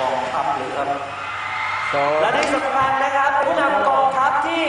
กองทัพเลยครับโซและที่สำคัญนะครับผู้นำกองทัพที่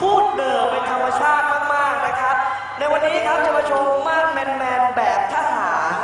พูดเหนือเป็นธรรมชาติมากๆนะครับ ในวันนี้ครับจะมาโชว์มาดแมนๆแบบทหาร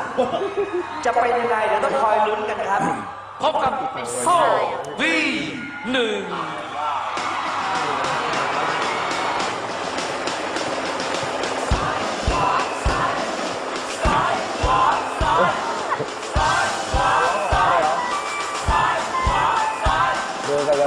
จะเป็นยังไงเดี๋ยวต้องคอยลุ้นกันครับ พบกับโซ่วีหนึ่ง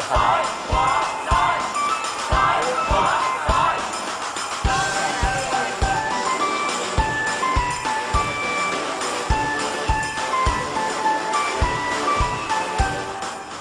ดูไปกับขา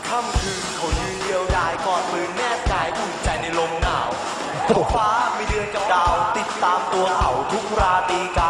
ค่ำคืนเขายืนเดียวดายกอดปืนแนบกายอุ่นใจในลมหนาวท้องฟ้ามีเดือนกับดาว ติดตามตัวเขาทุกราตรีกา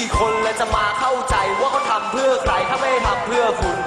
กี่คนและจะมาเข้าใจว่าเขาทำเพื่อใครถ้าไม่ทำเพื่อคุณ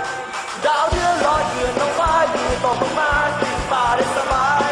ดาวเดือนลอยเกลื่อนน้องฟ้ายืนตกลงมาติดป่าได้สบาย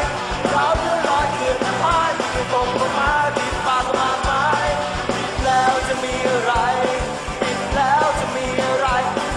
ดาวเดือนลอยเกลื่อนน้องฟ้ายืนตกลงมาติดป่าก็มากมายติดแล้วจะมีอะไรติดแล้วจะมีอะไร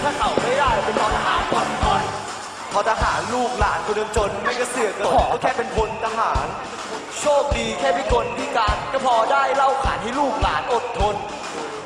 ถ้าเขาไม่ได้เป็นทอทหารก่อนก่อนทอทหารลูกหลานคนเดิมจนไม่กระเสือกกระสนก็แค่เป็นพลทหาร โชคดีแค่พิกลพิการก็พอได้เล่าขานให้ลูกหลานอดทน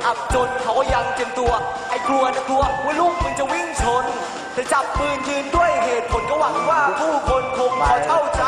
อับจนเขาก็ยังเต็มตัว ไอ้กลัวนะกลัวว่าลูกมึงจะวิ่งชน แต่จับปืนยืนด้วยเหตุผลก็หวังว่าผู้คนคงพอเข้าใจ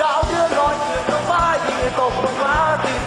ดาวเดือนลอยเกลื่อนน้ำฟ้ายิงให้ตกลงมาติด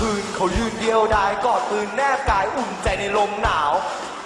ค่ำคืนเขายืนเดียวดายกอดปืนแนบกายอุ่นใจในลมหนาว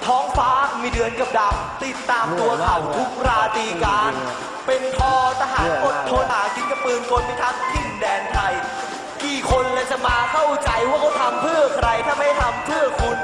ท้องฟ้ามีเดือนกับดาวติดตามตัวเขาทุกราตรีการ เป็นทอทหารอดทนหากินกับปืนกลพิทักษ์ทิ้นแดนไทย กี่คนเลยจะมาเข้าใจว่าเขาทำเพื่อใครถ้าไม่ทำเพื่อคุณ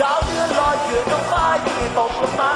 ดาวเดือนลอยเกลื่อนน้ำฟ้ายิงให้ตกลงมา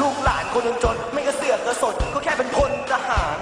ลูกหลานคนจนๆไม่กระเสือกกระสนก็แค่เป็นพลทหาร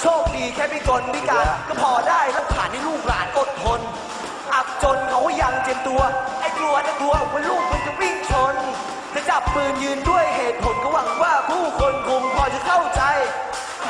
โชคดีแค่พิกลพิการก็พอได้แล้วขานให้ลูกหลานอดทน อับจนเขาก็ยังเจียมตัว ไอ้กลัวนะกลัวว่าลูกมันจะวิ่งชนจะจับปืนยืนด้วยเหตุผลก็หวังว่าผู้คนคงพอจะเข้าใจ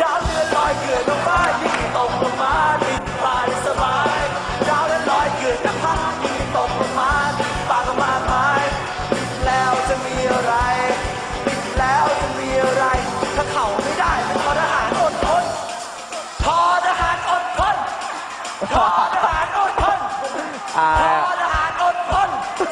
ดาวเดือนลอยเกลื่อนน้ำฟ้ายิงตกลงมา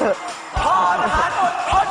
ทนทอทหารอดทน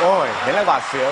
โอ้ย เห็นแล้วบาดเสียว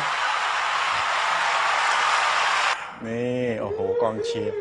นี่ โอ้โห กองเชียร์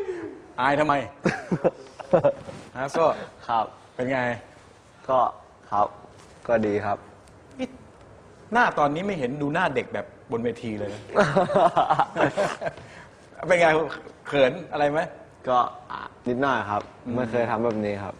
อายทำไม ฮะโซ่ครับ เป็นไง ก็ครับ ก็ดีครับนี่หน้าตอนนี้ไม่เห็นดูหน้าเด็กแบบบนเวทีเลยนะ เป็นไงเขินอะไรไหมก็อะ นิดหน่อยครับ ไม่เคยทำแบบนี้ครับ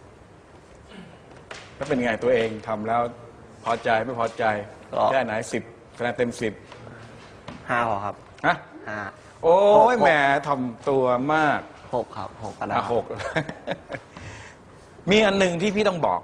แล้วเป็นไงตัวเองทำแล้วพอใจไม่พอใจก็แค่ไหนสิบคะแนนเต็มสิบห้าพอครับฮะห้า โอ้หยกแหมถ่อมตัวมากหกครับหกก็ได้อะครับหก มีอันหนึ่งที่พี่ต้องบอก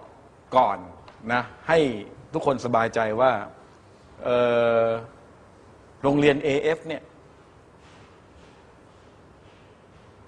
ก่อนนะ ให้ทุกคนสบายใจว่าเอ่อโรงเรียน AF เนี่ย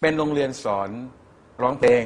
เป็นโรงเรียนสอน ร้องเพลง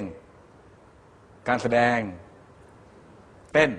การแสดง เต้น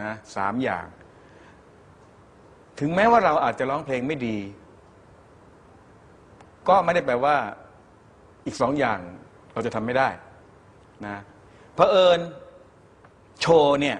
นะสามอย่าง ถึงแม้ว่าเราอาจจะร้องเพลงไม่ดี ก็ไม่ได้แปลว่าอีกสองอย่างเราจะทำไม่ได้นะเพอเอิญโชว์เนี่ย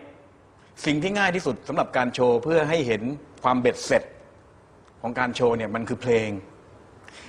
สิ่งที่ง่ายที่สุดสำหรับการโชว์เพื่อให้เห็นความเบ็ดเสร็จของการโชว์เนี่ยมันคือเพลง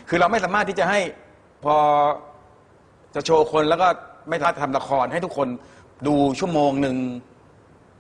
คือเราไม่สามารถที่จะให้พอ จะโชว์คนแล้วก็ไม่สามารถทำละครให้ทุกคนดูชั่วโมงหนึ่ง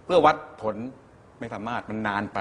เพื่อวัดผลไม่สามารถมันนานไป